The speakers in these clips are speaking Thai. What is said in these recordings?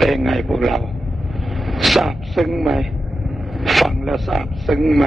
เป็นไงพวกเราทราบซึ้งไหม ฟังแล้วทราบซึ้งไหม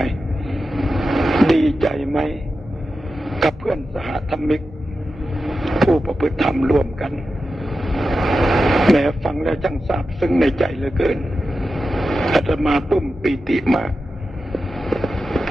ดีใจไหม กับเพื่อนสหธรรมิก ผู้ประพฤติธรรมร่วมกัน แม้ฟังแล้วจังทราบซึ้งในใจเหลือเกินอาตมาปุ้มปีติมาก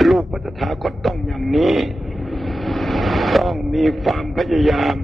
ลูกพระตถาคตต้องอย่างนี้ ต้องมีความพยายาม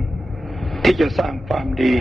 ที่จะสร้างความดี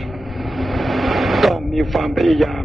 มีความพยายาม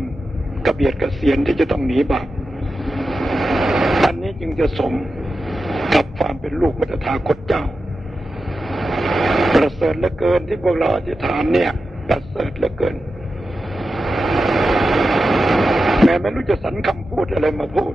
กระเบียดกระเสียนที่จะต้องหนีบาปอันนี้จึงจะสมกับความเป็นลูกพระตาคตเจ้า ประเสริฐเหลือเกินที่พวกเราอธิษฐานเนี่ย ประเสริฐเหลือเกิน แม้ไม่รู้จะสรรคำพูดอะไรมาพูด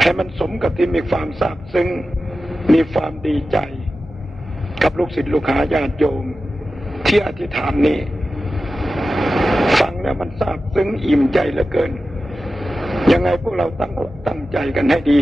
ให้มันสมกับที่มีความซาบซึ้งมีความดีใจ กับลูกศิษย์ลูกหาญาติโยมที่อธิษฐานนี้ มันซาบซึ้งอิ่มใจเหลือเกิน ยังไงพวกเราตั้งอกตั้งใจกันให้ดี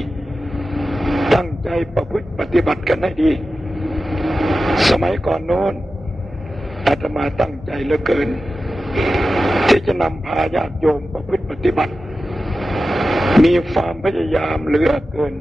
ตั้งใจประพฤติปฏิบัติกันให้ดี สมัยก่อนโน้นอาตมาตั้งใจเหลือเกิน ที่จะนำพาญาติโยมประพฤติปฏิบัติ มีความพยายามเหลือเกิน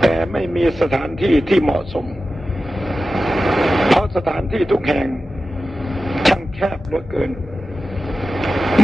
แต่ไม่มีสถานที่ที่เหมาะสม เพราะสถานที่ทุกแห่งช่างแคบเหลือเกิน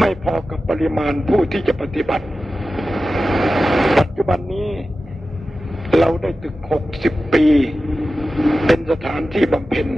ไม่พอกับปริมาณผู้ที่จะปฏิบัติ ปัจจุบันนี้เราได้ตึกหกสิบปี เป็นสถานที่บำเพ็ญ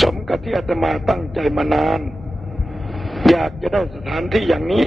สมกับที่อาตมาตั้งใจมานาน อยากจะได้สถานที่อย่างนี้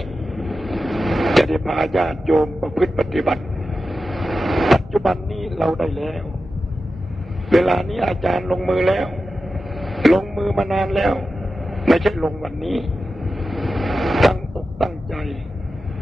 จะได้พาญาติโยมประพฤติปฏิบัติ ปัจจุบันนี้เราได้แล้ว เวลานี้อาจารย์ลงมือแล้ว ลงมือมานานแล้ว ไม่ใช่ลงวันนี้ ตั้งใจ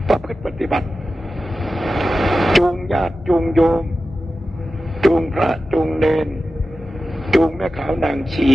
ประพฤติปฏิบัติ จูงญาติจูงโยม จูงพระจูงเนน จูงแม่ขาวนางชี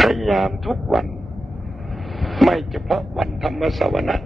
พยายามทุกวัน ไม่เฉพาะวันธรรมสวนะ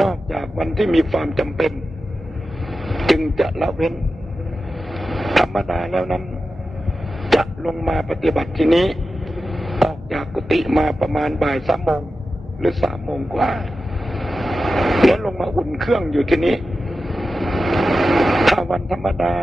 นอกจากวันที่มีความจำเป็น จึงจะละเว้น ธรรมดาแล้วนั้น จะลงมาปฏิบัติที่นี้ ออกจากกุฏิมาประมาณบ่ายสามโมง หรือสามโมงกว่าแล้วลงมาอุ่นเครื่องอยู่ที่นี้ ถ้าวันธรรมดา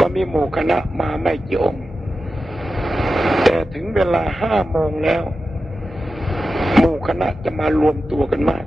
ก็มีหมู่คณะมาไม่กี่องค์แต่ถึงเวลาห้าโมงแล้ว หมู่คณะจะมารวมตัวกันมาก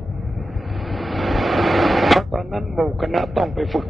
เพราะตอนนั้นหมู่คณะต้องไปฝึก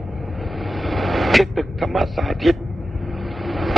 ที่ตึกธรรมสาธิต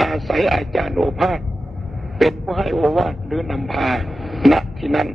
อาศัยอาจารย์โอภาสเป็นผู้ให้โอวาทหรือนำพาณที่นั้น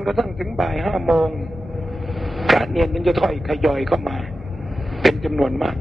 นกระทั่งถึงบ่ายห้าโมงพระเนียนนั้นจะถอยขยอยเข้ามา เป็นจำนวนมาก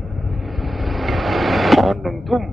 พอหนึ่งทุ่ม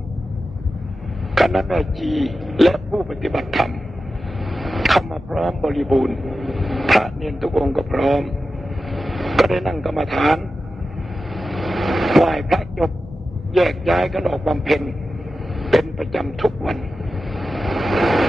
คณะแม่จีและผู้ปฏิบัติธรรมเข้ามาพร้อมบริบูรณ์ พระเนียนทุกองค์ก็พร้อม ก็ได้นั่งกรรมฐานไหว้พระจบแยกย้ายกันออกบำเพ็ญเป็นประจำทุกวัน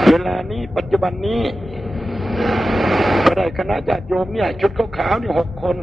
เวลานี้ปัจจุบันนี้ ได้คณะญาติโยมเนี่ยชุดขาวๆนี่หกคน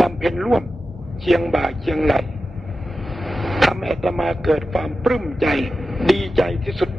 บำเพ็ญร่วมเชียงบ่าเชียงไหลทำให้อาตมาเกิดความปลื้มใจดีใจที่สุด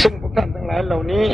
ซึ่งพวกท่านทั้งหลายเหล่านี้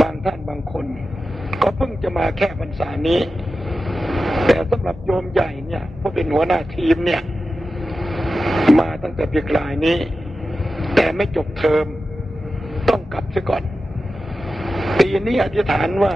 บางท่านบางคน ก็เพิ่งจะมาแค่พรรษานี้ แต่สำหรับโยมใหญ่เนี่ยผู้เป็นหัวหน้าทีมเนี่ย มาตั้งแต่เพียงลายนี้ แต่ไม่จบเทอมต้องกลับซะก่อน ปีนี้อธิษฐานว่า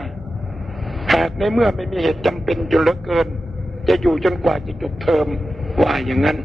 หากในเมื่อไม่มีเหตุจำเป็นจนเหลือเกิน จะอยู่จนกว่าจะจบเทอมว่าอย่างนั้น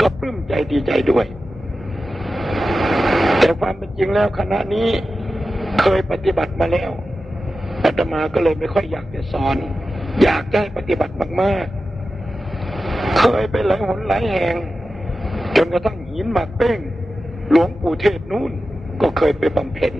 ก็ปลื้มใจดีใจด้วย แต่ความเป็นจริงแล้วคณะนี้เคยปฏิบัติมาแล้วอาตมาก็เลยไม่ค่อยอยากจะสอน อยากจะให้ปฏิบัติมากๆ เคยไปหลายหนหลายแห่ง จนกระทั่งหินหมากเป้ง หลวงปู่เทศนู่นก็เคยไปบำเพ็ญ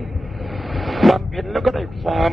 บำเพ็ญแล้วก็ได้ความ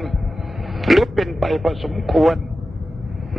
หรือเป็นไปพอสมควร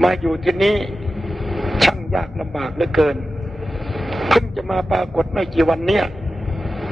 มาอยู่ที่นี้ช่างยากลำบากเหลือเกิน เพิ่งจะมาปรากฏไม่กี่วันเนี้ย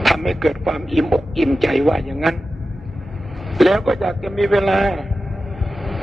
ทำให้เกิดความอิ่มอกอิ่มใจว่าอย่างนั้น แล้วก็อยากจะมีเวลา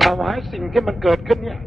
ถวายสิ่งที่มันเกิดขึ้นเนี่ย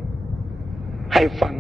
ให้ฟัง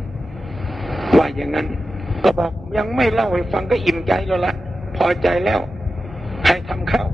ว่าอย่างนั้น ก็บอกยังไม่เล่าให้ฟังก็อิ่มใจแล้วละพอใจแล้ว ให้ทำเข้า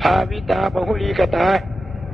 ภาวิตาบหุลีกตา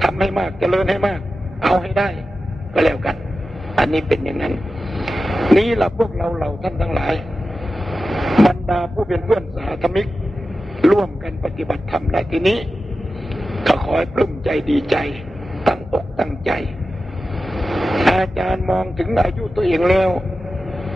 ทำให้มากเจริญให้มาก เอาให้ได้ ก็แล้วกัน อันนี้เป็นอย่างนั้น นี่แหละพวกเราเหล่าท่านทั้งหลาย บรรดาผู้เป็นเพื่อนสาธมิก ร่วมกันปฏิบัติธรรมในที่นี้ก็ขอให้ปลื้มใจดีใจ ตั้งอกตั้งใจ อาจารย์มองถึงอายุตัวเองแล้ว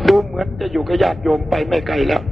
ดูเหมือนจะอยู่กับญาติโยมไปไม่ไกลแล้ว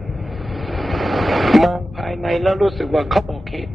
มองภายในแล้วรู้สึกว่าเขาบอกเหตุ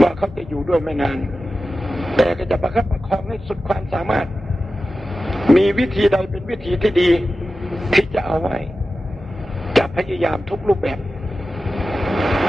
ว่าเขาจะอยู่ด้วยไม่นาน แต่ก็จะประคับประคองให้สุดความสามารถ มีวิธีใดเป็นวิธีที่ดีที่จะเอาไว้ จะพยายามทุกรูปแบบ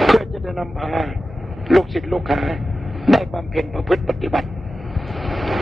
เพื่อจะได้นำพาลูกศิษย์ลูกหาได้บำเพ็ญประพฤติปฏิบัติ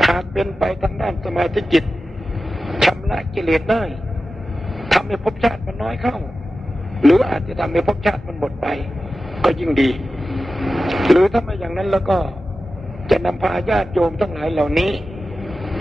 หากเป็นไปทางด้านสมาธิจิตชำระกิเลสได้ทำให้ภพชาติมันน้อยเข้า หรืออาจจะทำให้ภพชาติมันหมดไป ก็ยิ่งดี หรือถ้าไม่อย่างนั้นแล้วก็จะนำพาญาติโยมทั้งหลายเหล่านี้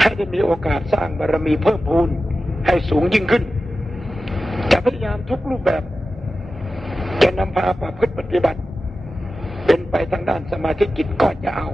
ให้ได้มีโอกาสสร้างบารมีเพิ่มพูนให้สูงยิ่งขึ้น จะพยายามทุกรูปแบบ จะนำพาประพฤติปฏิบัติ เป็นไปทางด้านสมาธิกิจก็จะเอา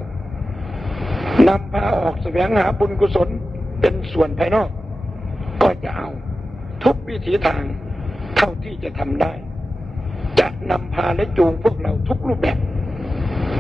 นำพาออกแสวงหาบุญกุศลเป็นส่วนภายนอก ก็จะเอา ทุกวิถีทางเท่าที่จะทำได้ จะนำพาและจูงพวกเราทุกรูปแบบ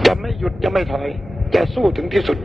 จะไม่หยุดจะไม่ถอย จะสู้ถึงที่สุด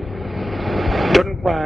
จนกว่า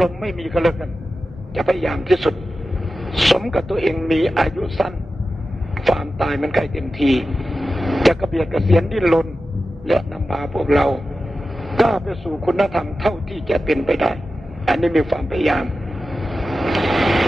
ลมไม่มีก็เลิกกัน จะพยายามที่สุด สมกับตัวเองมีอายุสั้นความตายมันใกล้เต็มที จะกระเบียดกระเสียนดิ้นรนและนำพาพวกเราก้าไปสู่คุณธรรมเท่าที่จะเป็นไปได้ อันนี้มีความพยายาม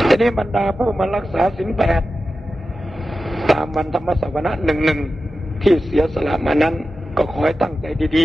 ทีนี้บรรดาผู้มารักษาสินแปดตามวันธรรมสวนะหนึ่งหนึ่งที่เสียสละมานั้น ก็ขอให้ตั้งใจดี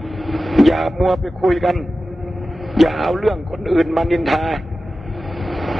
ๆ อย่ามัวไปคุยกัน อย่าเอาเรื่องคนอื่นมานินทา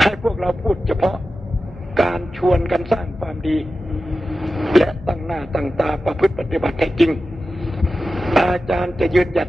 ให้พวกเราพูดเฉพาะการชวนกันสร้างความดี และตั้งหน้าตั้งตาประพฤติปฏิบัติให้จริง อาจารย์จะยืนหยัด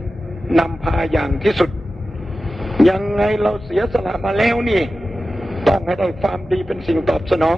นำพาอย่างที่สุด ยังไงเราเสียสละมาแล้วนี่ ต้องให้ได้ความดีเป็นสิ่งตอบสนอง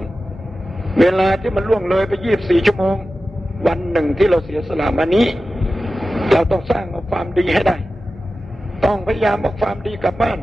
เวลาที่มันล่วงเลยไปยี่บสี่ชั่วโมง วันหนึ่งที่เราเสียสละมานี้ เราต้องสร้างเอาความดีให้ได้ ต้องพยายามเอาความดีกลับบ้าน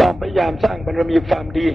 ต้องพยายามสร้างบารมีความดี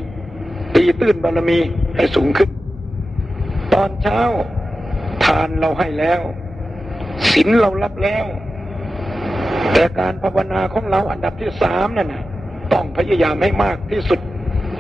ตีตื้นบารมีให้สูงขึ้น ตอนเช้าทานเราให้แล้วศีลเรารับแล้ว แต่การภาวนาของเราอันดับที่สามนั่นนะต้องพยายามให้มากที่สุด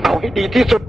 เอาให้ดีที่สุด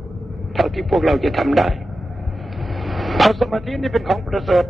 เท่าที่พวกเราจะทำได้ พราะสมาธินี่เป็นของประเสริฐ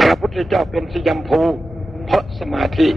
พระพุทธเจ้าเป็นสยามภู เพราะสมาธิ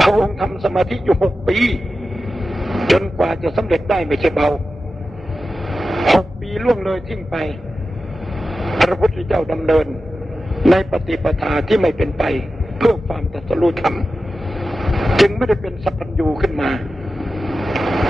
พระองค์ทำสมาธิอยู่หกปี จนกว่าจะสำเร็จได้ไม่ใช่เบาหกปีล่วงเลยทิ้งไป พระพุทธเจ้าดำเนิน ในปฏิปทาที่ไม่เป็นไป เพื่อความตัสรู้ธรรม จึงไม่ได้เป็นสัพพัญญูขึ้นมา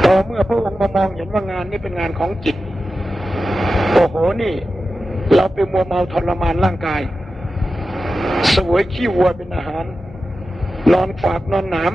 ต่อเมื่อพระองค์มามองเห็นว่างานนี้เป็นงานของจิต อ้โหนี่ เราไปมัวเมาทรมานร่างกาย สวยขี้วัวเป็นอาหาร นอนฝากนอนหนาม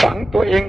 ฝังตัวเอง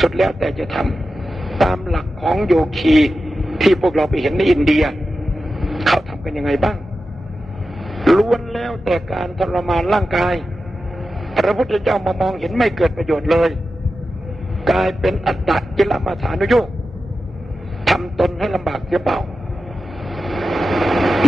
สุดแล้วแต่จะทำตามหลักของโยคีที่พวกเราไปเห็นในอินเดีย เขาทำกันยังไงบ้างล้วนแล้วแต่การทรมานร่างกาย พระพุทธเจ้ามามองเห็นไม่เกิดประโยชน์เลย กลายเป็นอัตตะกิลมัฐานุโยก ตนให้ลำบากเสียเปล่า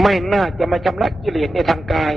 ไม่น่าจะมาชำระกิเลสในทางกาย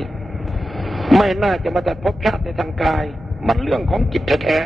ไม่น่าจะมาตัดภพชาติในทางกาย มันเรื่องของจิตแท้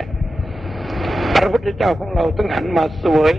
พระพุทธเจ้าของเราต้องหันมาสวย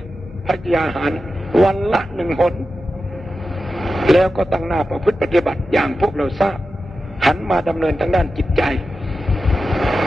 พระยาหารวันละหนึ่งหน แล้วก็ตั้งหน้าประพฤติปฏิบัติอย่างพวกเราทราบ หันมาดำเนินทางด้านจิตใจ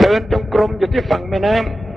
เดินจงกรมอยู่ที่ฝั่งแม่น้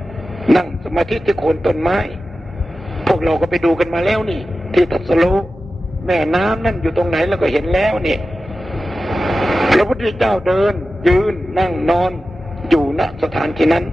ำนั่งสมาธิที่โคนต้นไม้ เราก็ไปดูกันมาแล้วนี่ ที่ตัสโลแม่น้ำนั่นอยู่ตรงไหนเราก็เห็นแล้วนี่พระพุทธเจ้าเดิน ยืนนั่งนอน อยู่ณสถานที่นั้นจ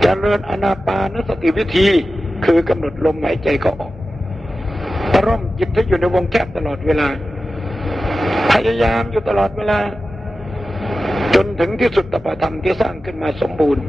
เจริญอนาปานสติวิธี คือกำหนดลมหายใจก็ออกตร่อมจิตให้อยู่ในวงแคบตลอดเวลา พยายามอยู่ตลอดเวลา จนถึงที่สุดตปธรรมที่สร้างขึ้นมาสมบูรณ์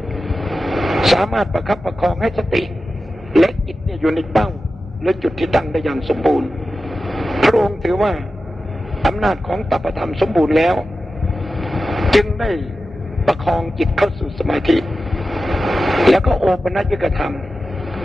สามารถประคับประคองให้สติ และจิตเนี่ยอยู่ในเป้าและจุดที่ตั้งได้อย่างสมบูรณ์ พระองค์ถือว่าอำนาจของตปธรรมสมบูรณ์แล้ว จึงได้ประคองจิตเข้าสู่สมาธิ แล้วก็โอปนัญญกธรรม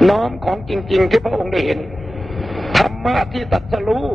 น้อมของจริง ๆ ที่พระองค์ได้เห็นธรรมะที่ตัดสรู้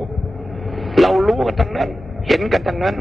เรารู้กันทั้งนั้น เห็นกันทั้งนั้น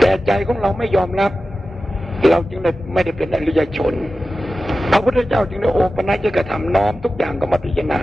แต่ใจของเราไม่ยอมรับ เราจึงไม่ได้เป็นอริยชน พระพุทธเจ้าจึงได้โอปนัญญกธรรมน้อมทุกอย่างก็มาพิจารณา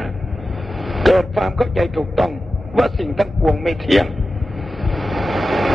เกิดความเข้าใจถูกต้องว่าสิ่งทั้งปวงไม่เที่ยง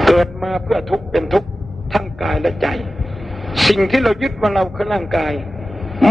เกิดมาเพื่อทุกข์เป็นทุกข์ทั้งกายและใจ สิ่งที่เรายึดว่าเราคือร่างกาย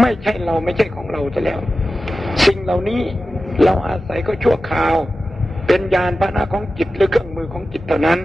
ไม่ใช่เราไม่ใช่ของเราจะแล้ว สิ่งเหล่านี้เราอาศัยก็ชั่วคราว เป็นยานพาหนะของจิตหรือเครื่องมือของจิตเท่านั้น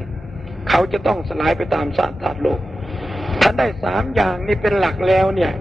เขาจะต้องสลายไปตามสารธาตุโลกถ้านได้สามอย่างนี้เป็นหลักแล้วเนี่ย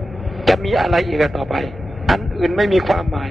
จะมีอะไรอีกต่อไป อันอื่นไม่มีความหมาย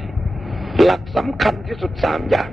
หลักสำคัญที่สุดสามอย่าง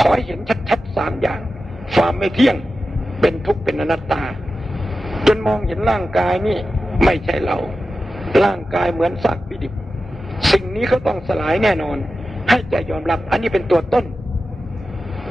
ขอให้เห็นชัดๆสามอย่าง ความไม่เที่ยงเป็นทุกข์เป็นอนัตตา จนมองเห็นร่างกายนี่ไม่ใช่เรา ร่างกายเหมือนสัตว์พิดิบ สิ่งนี้เขาต้องสลายแน่นอน ให้ใจยอมรับ อันนี้เป็นตัวต้น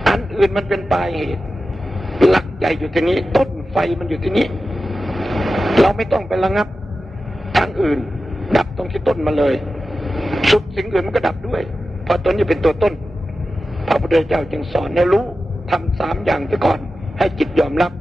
อันอื่นมันเป็นปลายเหตุ หลักใหญ่อยู่ที่นี้ ต้นไฟมันอยู่ที่นี้ เราไม่ต้องไประงับางอื่น ดับตรงที่ต้นมาเลย สุดสิ่งอื่นมันก็ดับด้วย เพราะต้นนี้เป็นตัวต้น พระพุทธเจ้าจึงสอนให้รู้ทำสามอย่างซะก่อน ให้จิตยอมรับ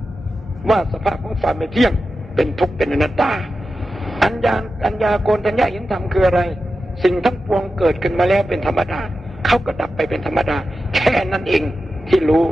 ว่าสภาพของความไม่เที่ยง เป็นทุกข์เป็นอนัตตา อัญญาอัญญาโกณทัญญาเห็นธรรมคืออะไร สิ่งทั้งปวงเกิดขึ้นมาแล้วเป็นธรรมดาเขาก็ดับไปเป็นธรรมดา แค่นั้นเองที่รู้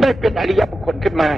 ได้เป็นอริยบุคคลขึ้นมา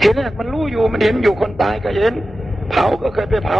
ทีแรกมันรู้อยู่มันเห็นอยู่คนตายก็เห็น เผาก็เคยไปเผา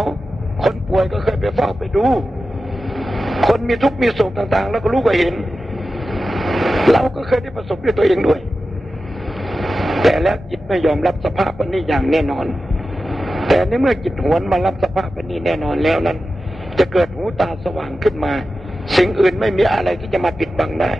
คนป่วยก็เคยไปเฝ้าไปดู คนมีทุกข์มีโศกต่าง ๆ แล้วก็รู้ก็เห็น เราก็เคยได้ประสบด้วยตัวเองด้วย แต่แล้วจิตไม่ยอมรับสภาพวันนี้อย่างแน่นอน แต่ในเมื่อจิตหวนมารับสภาพวันนี้แน่นอนแล้วนั้น จะเกิดหูตาสว่างขึ้นมา สิ่งอื่นไม่มีอะไรที่จะมาปิดบังได้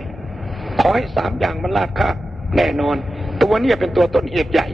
ขอให้สามอย่างมันลาดคาบแน่นอน ตัวนี้เป็นตัวต้นเหตุใหญ่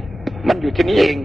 มันอยู่ที่นี้เอง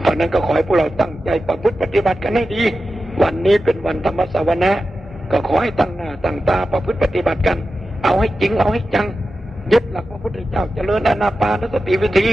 เพราะนั้นก็ขอให้พวกเราตั้งใจประพฤติปฏิบัติกันให้ดี วันนี้เป็นวันธรรมสวนะ ก็ขอให้ตั้งหน้าตั้งตาประพฤติปฏิบัติกัน เอาให้จริงเอาให้จังยึดหลักพระพุทธเจ้าเจริญอานาปานสติวิธี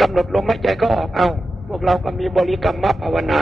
กำหนดลมหายใจก็ออกเอา พวกเราก็มีบริกรรมมภาวนา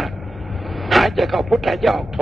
หายใจเข้าพุทธหายใจออกโท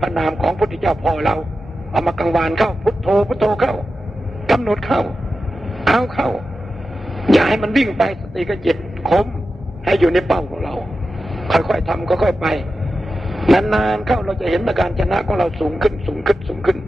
พระนามของพุทธเจ้าพ่อเรา เอามากลางวานเข้าพุทโธพุทโธเข้ากำหนดเข้า เอาเข้า อย่าให้มันวิ่งไปสติก็จิตคม ให้อยู่ในเป้าของเรา ค่อยๆทำค่อยๆไป นานๆเข้าเราจะเห็นอาการชนะของเราสูงขึ้นสูงขึ้นสูงขึ้น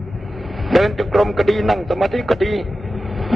เดินจงกรมก็ดีนั่งสมาธิก็ดี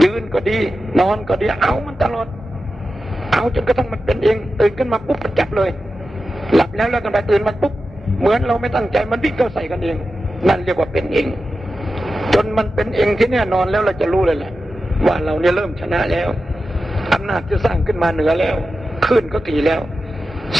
ยืนก็ดี นอนก็ดีเอามันตลอด เอาจนกระทั่งมันเป็นเองตื่นขึ้นมาปุ๊บมันจับเลย หลับแล้วแล้วกันไปตื่นมันปุ๊บเหมือนเราไม่ตั้งใจมันวิ่งเข้าใส่กันเอง นั่นเรียกว่าเป็นเอง จนมันเป็นเองที่แน่นอนแล้วเราจะรู้เลยแหละว่าเราเนี่ยเริ่มชนะแล้วอำนาจที่สร้างขึ้นมาเหนือแล้ว ขึ้นก็ถี่แล้ว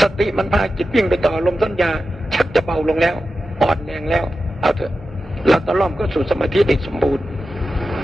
สติมันพาจิตวิ่งไปต่อลมสัญญา ชักจะเบาลงแล้ว อ่อนแรงแล้ว เอาเถอะ เราตะล่อมก็สู่สมาธิได้สมบูรณ์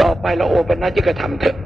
ต่อไปเราโอปัญญิกธรรมเถอะ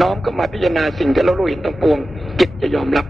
น้อมก็มาพิจารณาสิ่งที่เรารู้เห็นตั้งปวงจิตจะยอมรับ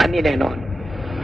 อันนี้แน่นอน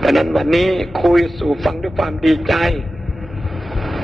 ดังนั้นวันนี้คุยสู่ฟังด้วยความดีใจ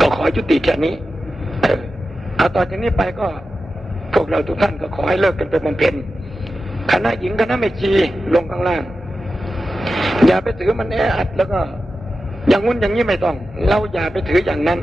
ก็ขอยุติแค่นี้เออเอาต่อจากนี้ไปก็พวกเราทุกท่านก็ขอให้เลิกกันไปบำเพ็ญคณะหญิงคณะแม่ชีลงข้างล่าง อย่าไปถือมันแออัดแล้วก็ อย่างงุ้นอย่างนี้ไม่ต้อง เราอย่าไปถืออย่างนั้น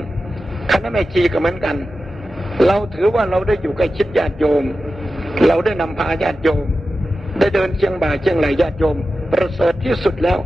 คณะแม่ชีก็เหมือนกัน เราถือว่าเราได้อยู่ใกล้ชิดญาติโยม เราได้นำพาญาติโยม ได้เดินเชียงบ่าเชียงไหลญาติโยม ประเสริฐที่สุดแล้ว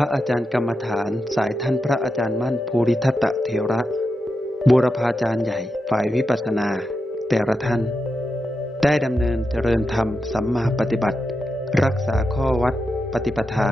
ระอาจารย์กรรมฐานสายท่านพระอาจารย์มั่นภูริทัตะเทระบูรพาจารย์ใหญ่ฝ่ายวิปัสสนา แต่ละท่าน ได้ดำเนินเจริญธรรมสัมมาปฏิบัติ รักษาข้อวัดปฏิปทา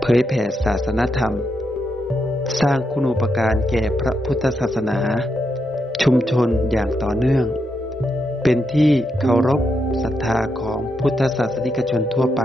เผยแผ่ศาสนธรรม สร้างคุณูปการแก่พระพุทธศาสนา ชุมชนอย่างต่อเนื่อง เป็นที่เคารพศรัทธาของพุทธศาสนิกชนทั่วไป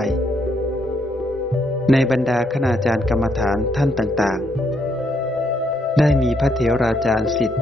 ในบรรดาคณาจารย์กรรมฐานท่านต่างๆ ได้มีพระเถราจารย์สิทธิ์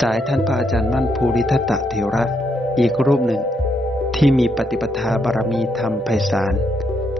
สายท่านพระอาจารย์มั่นภูริทัตะเถระ อีกรูปหนึ่ง ที่มีปฏิปทาบารมีธรรมไพศาล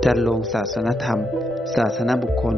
จันลงศาสนธรรม ศาสนบุคคล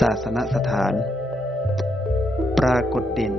ศาสนสถาน ปรากฏเด่น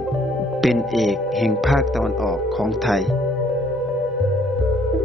เป็นเอกแห่งภาคตะวันออกของไทย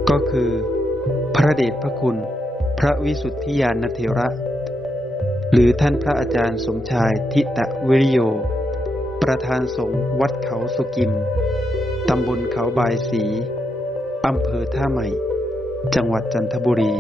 ก็คือ พระเดชพระคุณ พระวิสุทธิยานเทระ หรือท่านพระอาจารย์สมชายทิตะวิริโย ประธานสงฆ์วัดเขาสุกิม ตำบลเขาบายสี อำเภอท่าใหม่ จังหวัดจันทบุรี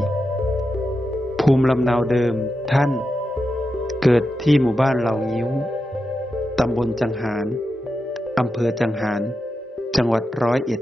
ภูมิลำเนาเดิมท่าน เกิดที่หมู่บ้านเหล่างิ้ว ตำบลจังหาร อำเภอจังหาร จังหวัดร้อยเอ็ด